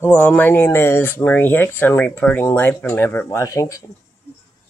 Hello, my name is Marie Hicks. I'm reporting live from Everett, Washington.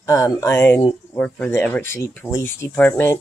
Um, I work for the Everett City Police Department.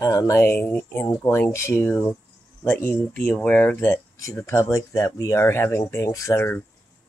Um, I am going to let you be aware that to the public that we are having banks that are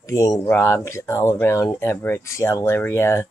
being robbed all around Everett, Seattle area,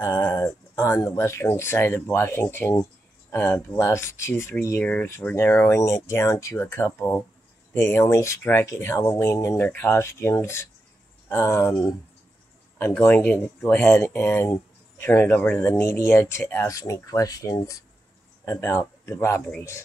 uh, on the western side of Washington. Uh, the last two, three years, we're narrowing it down to a couple. They only strike at Halloween in their costumes. Um, I'm going to go ahead and turn it over to the media to ask me questions about the robberies.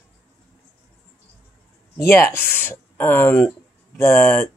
Yes, um, the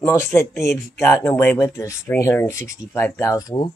most that they've gotten away with is 365,000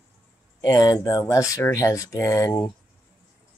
and the lesser has been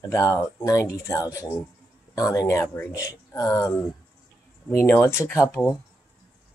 about 90,000 on an average. Um, we know it's a couple.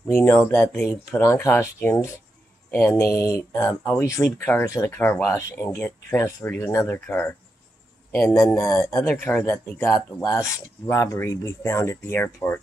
We know that they put on costumes and they um, always leave cars at a car wash and get transferred to another car. And then the other car that they got, the last robbery we found at the airport.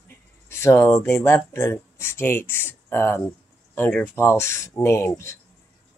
So they left the states um, under false names.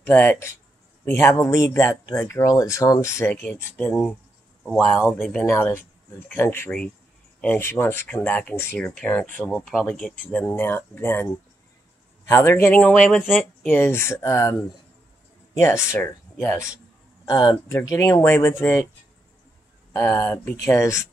But we have a lead that the girl is homesick. It's been a while. They've been out of the country and she wants to come back and see her parents. So we'll probably get to them now, then. How they're getting away with it is, um, yes, sir, yes. Um, they're getting away with it uh, because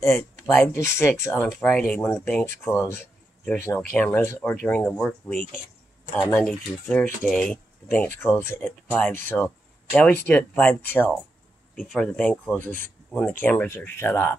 at five to six on a Friday when the banks close, there's no cameras, or during the work week, uh, Monday through Thursday, the banks close at five. So they always do it five till before the bank closes when the cameras are shut off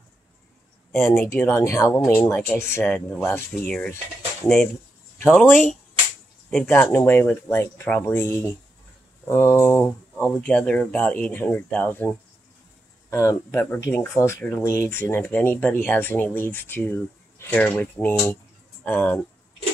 and they do it on Halloween, like I said, the last few years. And they've totally, they've gotten away with like probably, oh, altogether about 800,000. Um, but we're getting closer to leads, and if anybody has any leads to share with me, um,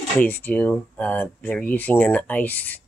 please do. Uh, they're using an ice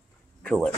cooler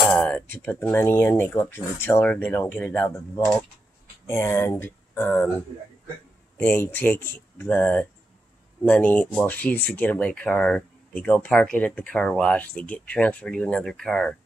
uh, to put the money in. They go up to the tiller, they don't get it out of the vault, and um, they take the money. Well, she's the getaway car. They go park it at the car wash. They get transferred to another car.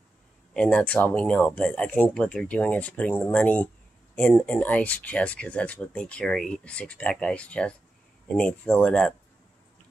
And that's all we know. But I think what they're doing is putting the money in an ice chest because that's what they carry a six pack ice chest. And they fill it up.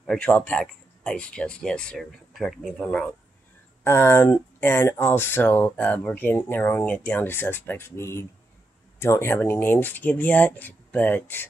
Or 12 pack ice chest. Yes, sir. Correct me if I'm wrong. Um, and also, uh, we're getting narrowing it down to suspects. We don't have any names to give yet, but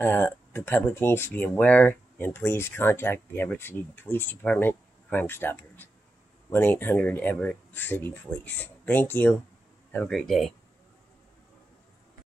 uh, the public needs to be aware and please contact the Everett City Police Department Crime Stoppers. 1 800 Everett City Police. Thank you. Have a great day.